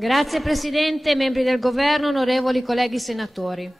Signor Presidente, membri del Governo, onorevoli colleghi senatori,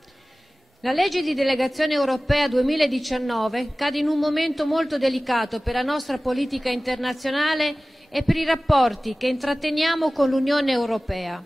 la legge di delegazione europea 2019 cade in un momento molto delicato per la nostra politica internazionale e per i rapporti che intratteniamo con l'Unione europea.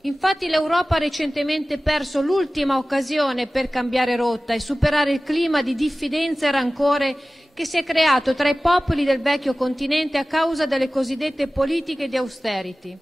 Infatti l'Europa ha recentemente perso l'ultima occasione per cambiare rotta e superare il clima di diffidenza e rancore che si è creato tra i popoli del vecchio continente a causa delle cosiddette politiche di austerity.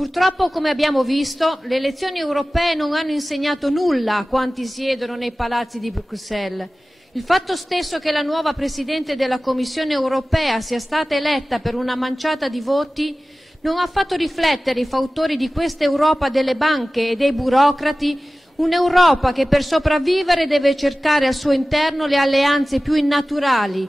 Purtroppo, come abbiamo visto, le elezioni europee non hanno insegnato nulla a quanti siedono nei palazzi di Bruxelles. Il fatto stesso che la nuova Presidente della Commissione europea sia stata eletta per una manciata di voti non ha fatto riflettere i fautori di questa Europa delle banche e dei burocrati Un'Europa che per sopravvivere deve cercare al suo interno le alleanze più innaturali,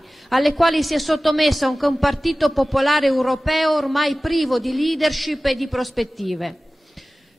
alle quali si è sottomesso anche un partito popolare europeo ormai privo di leadership e di prospettive.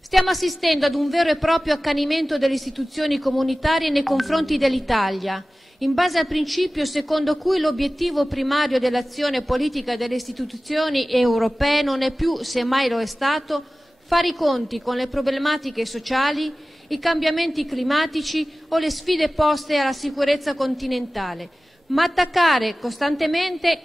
Stiamo assistendo ad un vero e proprio accanimento delle istituzioni comunitarie nei confronti dell'Italia, in base al principio secondo cui l'obiettivo primario dell'azione politica delle istituzioni europee non è più, se mai lo è stato, fare i conti con le problematiche sociali i cambiamenti climatici o le sfide poste alla sicurezza continentale, ma attaccare costantemente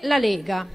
la Lega.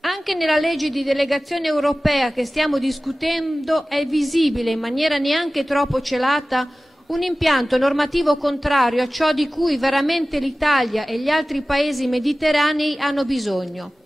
Anche nella legge di delegazione europea che stiamo discutendo è visibile in maniera neanche troppo celata un impianto normativo contrario a ciò di cui veramente l'Italia e gli altri paesi mediterranei hanno bisogno.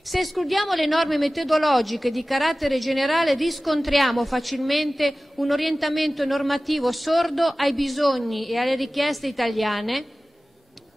Se escludiamo le norme metodologiche di carattere generale riscontriamo facilmente un orientamento normativo sordo ai bisogni e alle richieste italiane,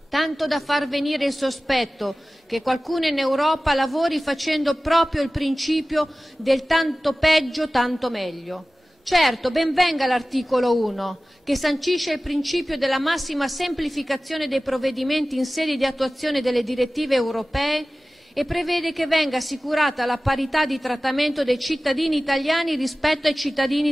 tanto da far venire il sospetto che qualcuno in Europa lavori facendo proprio il principio del tanto peggio, tanto meglio. Certo, ben venga l'articolo 1, che sancisce il principio della massima semplificazione dei provvedimenti in sede di attuazione delle direttive europee e prevede che venga assicurata la parità di trattamento dei cittadini italiani rispetto ai cittadini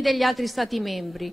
degli altri Stati membri.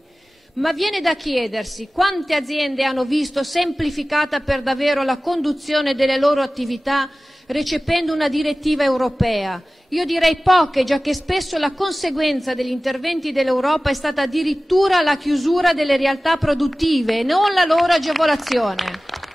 Ma viene da chiedersi quante aziende hanno visto semplificata per davvero la conduzione delle loro attività recependo una direttiva europea. Io direi poche, già che spesso la conseguenza degli interventi dell'Europa è stata addirittura la chiusura delle realtà produttive e non la loro agevolazione.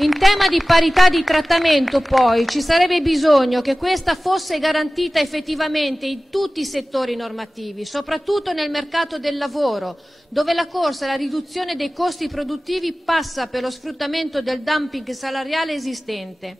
In tema di parità di trattamento, poi, ci sarebbe bisogno che questa fosse garantita effettivamente in tutti i settori normativi, soprattutto nel mercato del lavoro, dove la corsa alla riduzione dei costi produttivi passa per lo sfruttamento del dumping salariale esistente.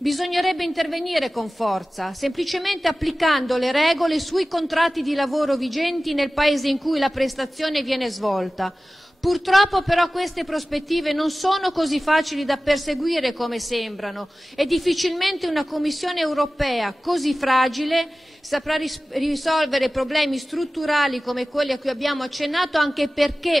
Bisognerebbe intervenire con forza, semplicemente applicando le regole sui contratti di lavoro vigenti nel Paese in cui la prestazione viene svolta, Purtroppo però queste prospettive non sono così facili da perseguire come sembrano e difficilmente una Commissione europea così fragile saprà risolvere problemi strutturali come quelli a cui abbiamo accennato, anche perché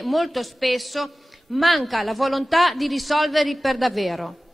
molto spesso manca la volontà di risolverli per davvero.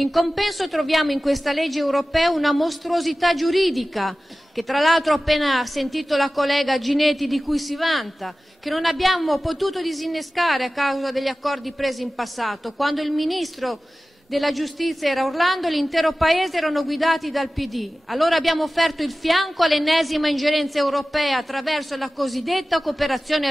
In compenso troviamo in questa legge europea una mostruosità giuridica, che tra l'altro ho appena sentito la collega Ginetti di cui si vanta, che non abbiamo potuto disinnescare a causa degli accordi presi in passato, quando il Ministro della giustizia era Orlando e l'intero Paese erano guidati dal PD. Allora abbiamo offerto il fianco all'ennesima ingerenza europea attraverso la cosiddetta cooperazione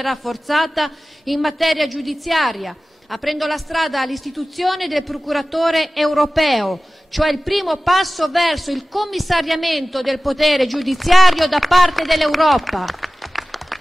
rafforzata in materia giudiziaria, aprendo la strada all'istituzione del procuratore europeo, cioè il primo passo verso il commissariamento del potere giudiziario da parte dell'Europa.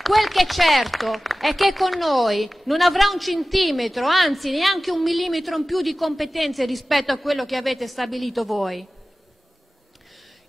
Quel che è certo è che con noi non avrà un centimetro, anzi neanche un millimetro in più di competenze rispetto a quello che avete stabilito voi.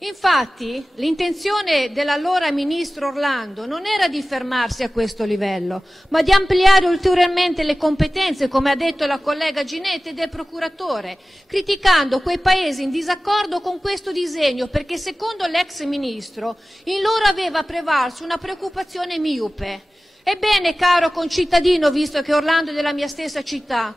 Infatti, l'intenzione dell'allora ministro Orlando non era di fermarsi a questo livello, ma di ampliare ulteriormente le competenze, come ha detto la collega Ginetti, del procuratore, criticando quei paesi in disaccordo con questo disegno, perché secondo l'ex ministro in loro aveva prevalso una preoccupazione miope Ebbene, caro concittadino, visto che Orlando è della mia stessa città,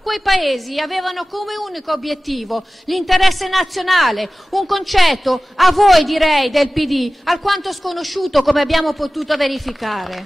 quei paesi avevano come unico obiettivo l'interesse nazionale, un concetto, a voi direi, del PD, alquanto sconosciuto come abbiamo potuto verificare.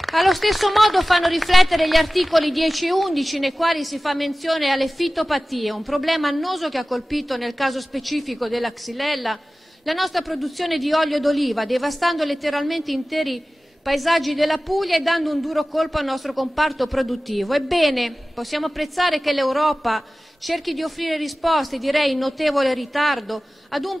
Allo stesso modo fanno riflettere gli articoli 10 e 11 nei quali si fa menzione alle fitopatie, un problema annoso che ha colpito nel caso specifico della xylella la nostra produzione di olio d'oliva, devastando letteralmente interi paesaggi della Puglia e dando un duro colpo al nostro comparto produttivo. Ebbene, possiamo apprezzare che l'Europa cerchi di offrire risposte, direi in notevole ritardo, ad un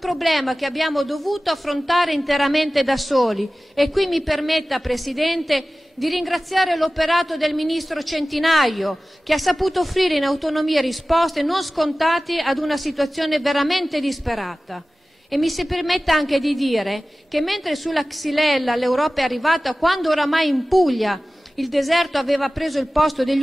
problema che abbiamo dovuto affrontare interamente da soli. E qui mi permetta, Presidente, di ringraziare l'operato del Ministro Centinaio, che ha saputo offrire in autonomia risposte non scontate ad una situazione veramente disperata. E mi si permetta anche di dire che mentre sulla Xylella l'Europa è arrivata quando oramai in Puglia il deserto aveva preso il posto degli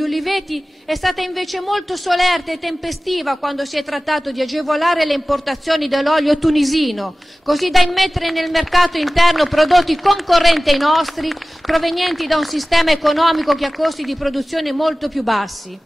uliveti, è stata invece molto solerte e tempestiva quando si è trattato di agevolare le importazioni dell'olio tunisino, così da immettere nel mercato interno prodotti concorrenti ai nostri, provenienti da un sistema economico che ha costi di produzione molto più bassi.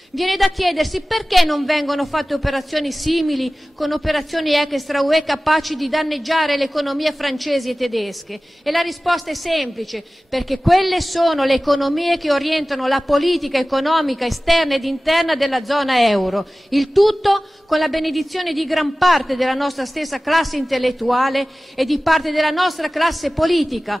Viene da chiedersi perché non vengono fatte operazioni simili con operazioni extra UE capaci di danneggiare le economie francesi e tedesche. E la risposta è semplice, perché quelle sono le economie che orientano la politica economica esterna ed interna della zona euro. Il tutto con la benedizione di gran parte della nostra stessa classe intellettuale e di parte della nostra classe politica,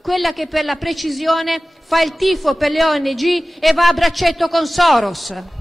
quella che per la precisione fa il tifo per le ONG e va a braccetto con Soros.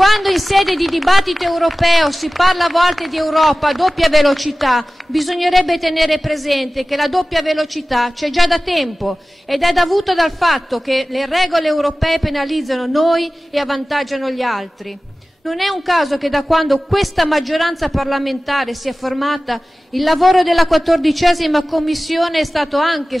Quando in sede di dibattito europeo si parla a volte di Europa a doppia velocità, bisognerebbe tenere presente che la doppia velocità c'è già da tempo ed è dovuta dal fatto che le regole europee penalizzano noi e avvantaggiano gli altri. Non è un caso che da quando questa maggioranza parlamentare si è formata il lavoro della quattordicesima Commissione è stato anche e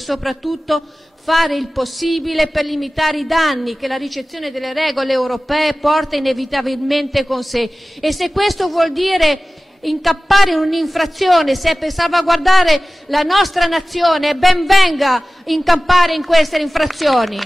soprattutto fare il possibile per limitare i danni che la ricezione delle regole europee porta inevitabilmente con sé. E se questo vuol dire incappare in un'infrazione, se è per salvaguardare la nostra nazione, ben venga incappare in queste infrazioni.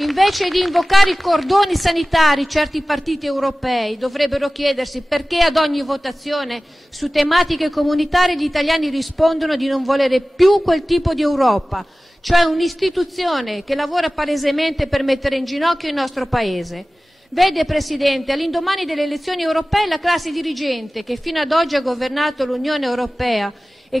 Invece di invocare i cordoni sanitari, certi partiti europei dovrebbero chiedersi perché ad ogni votazione su tematiche comunitarie gli italiani rispondono di non volere più quel tipo di Europa, cioè un'istituzione che lavora palesemente per mettere in ginocchio il nostro Paese. Vede, Presidente, all'indomani delle elezioni europee la classe dirigente che fino ad oggi ha governato l'Unione Europea e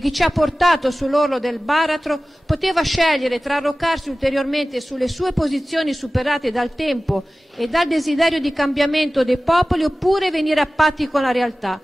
che ci ha portato sull'orlo del baratro poteva scegliere tra arroccarsi ulteriormente sulle sue posizioni superate dal tempo e dal desiderio di cambiamento dei popoli oppure venire a patti con la realtà.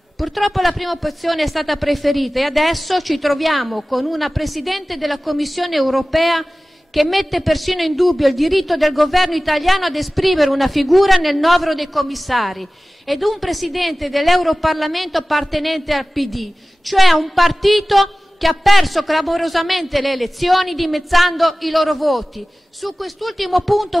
Purtroppo la prima opzione è stata preferita e adesso ci troviamo con una Presidente della Commissione europea che mette persino in dubbio il diritto del governo italiano ad esprimere una figura nel novero dei commissari ed un Presidente dell'Europarlamento appartenente al PD, cioè a un partito che ha perso clamorosamente le elezioni dimezzando i loro voti. Su quest'ultimo punto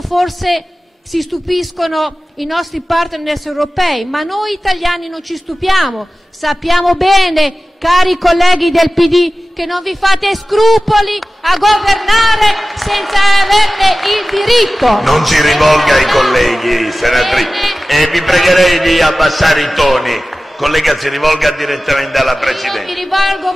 forse si stupiscono i nostri partners europei, ma noi italiani non ci stupiamo. Sappiamo bene, cari colleghi del PD, che non vi fate scrupoli a governare senza averne il diritto. Non si rivolga ai colleghi, senatrice, e vi pregherei di abbassare i toni. Collega, si rivolga direttamente alla Presidente. Mi rivolgo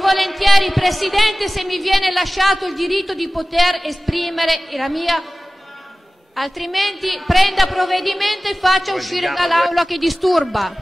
volentieri, Presidente, se mi viene lasciato il diritto di poter esprimere la mia altrimenti prenda provvedimento e faccia uscire dall'aula che disturba.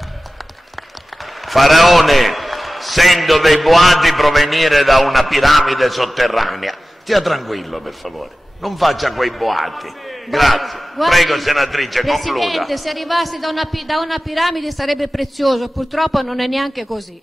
Faraone, sento dei boati provenire da una piramide sotterranea. Stia tranquillo, per favore. Non faccia quei boati. Grazie. Guardi, Prego, senatrice, concluda. Presidente, se arrivassi da una, da una piramide sarebbe prezioso, purtroppo non è neanche così.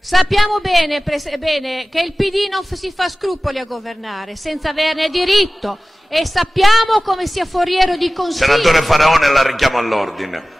Sappiamo bene, bene che il PD non si fa scrupoli a governare senza averne diritto e sappiamo come sia foriero di consigli Senatore Faraone, la richiamo all'ordine.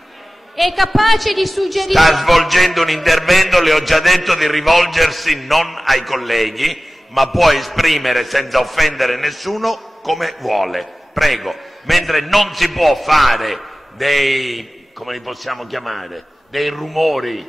e capace di suggerire Sta svolgendo un intervento, le ho già detto di rivolgersi non ai colleghi, ma può esprimere senza offendere nessuno come vuole. Prego. Mentre non si può fare dei, come li possiamo chiamare, dei rumori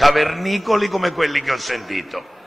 cavernicoli come quelli che ho sentito.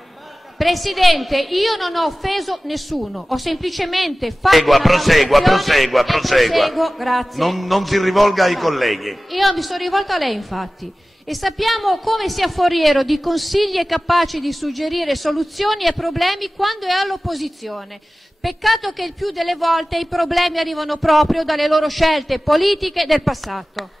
Presidente, io non ho offeso nessuno, ho semplicemente fatto Prosegua, una prosegua, prosegua, prosegua. proseguo, grazie. Non, non si rivolga ai colleghi. Io mi sono rivolta a lei, infatti. E sappiamo come sia foriero di consigli e capace di suggerire soluzioni ai problemi quando è all'opposizione. Peccato che il più delle volte i problemi arrivano proprio dalle loro scelte politiche del passato.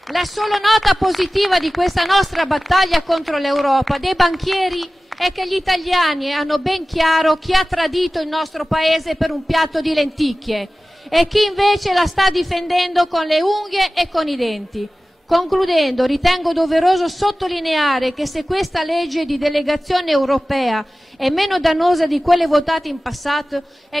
La sola nota positiva di questa nostra battaglia contro l'Europa dei banchieri è che gli italiani hanno ben chiaro chi ha tradito il nostro Paese per un piatto di lenticchie e chi invece la sta difendendo con le unghie e con i denti. Concludendo, ritengo doveroso sottolineare che se questa legge di delegazione europea è meno dannosa di quelle votate in passato è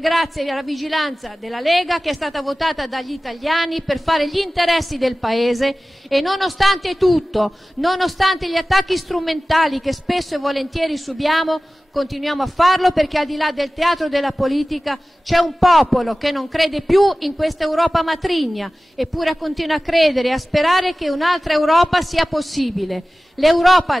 grazie alla vigilanza della Lega che è stata votata dagli italiani per fare gli interessi del Paese e nonostante tutto, nonostante gli attacchi strumentali che spesso e volentieri subiamo, continuiamo a farlo perché al di là del teatro della politica c'è un popolo che non crede più in questa Europa matrigna, eppure continua a credere e a sperare che un'altra Europa sia possibile, l'Europa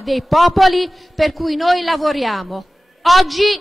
dei popoli per cui noi lavoriamo. Oggi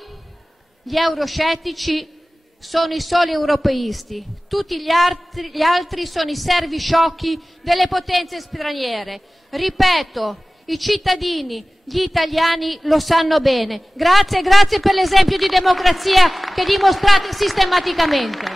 gli euroscettici sono i soli europeisti, tutti gli altri, gli altri sono i servi sciocchi delle potenze straniere. Ripeto, i cittadini, gli italiani lo sanno bene. Grazie, grazie per l'esempio di democrazia che dimostrate sistematicamente.